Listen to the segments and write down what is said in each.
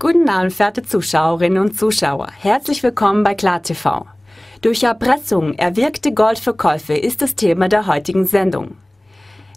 Abend, verehrte Zuschauerinnen und Zuschauer. Herzlich willkommen bei KlarTV. Durch Erpressung erwirkte Goldverkäufe ist das Thema der heutigen Sendung.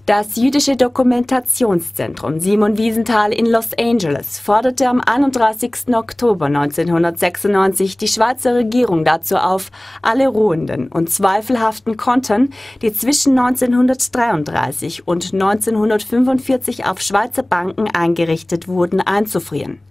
Das jüdische Dokumentationszentrum Simon Wiesenthal in Los Angeles forderte am 31. Oktober 1996 die Schweizer Regierung dazu auf, alle ruhenden und zweifelhaften Konten, die zwischen 1933 und 1945 auf Schweizer Banken eingerichtet wurden, einzufrieren.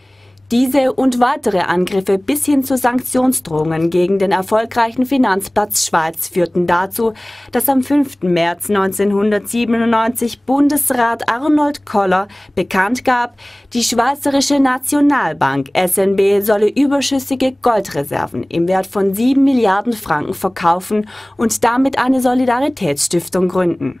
Diese und weitere Angriffe bis hin zu Sanktionsdrohungen gegen den erfolgreichen Finanzplatz Schweiz führten dazu, dass am 5. März 1997 Bundesrat Arnold Koller bekannt gab, die Schweizerische Nationalbank SNB solle überschüssige Goldreserven im Wert von 7 Milliarden Franken verkaufen und damit eine Solidaritätsstiftung gründen.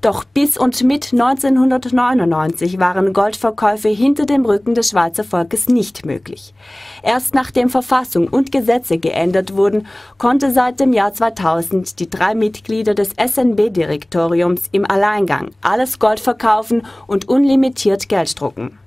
Doch bis und mit 1999 waren Goldverkäufe hinter dem Rücken des Schweizer Volkes nicht möglich. Erst nachdem Verfassung und Gesetze geändert wurden, konnte seit dem Jahr 2000 die drei Mitglieder des SNB-Direktoriums im Alleingang alles Gold verkaufen und unlimitiert Geld drucken.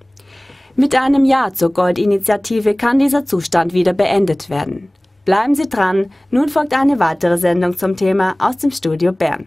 Mit einem Ja zur Goldinitiative kann dieser Zustand wieder beendet werden. Bleiben Sie dran, nun folgt eine weitere Sendung zum Thema aus dem Studio Bern.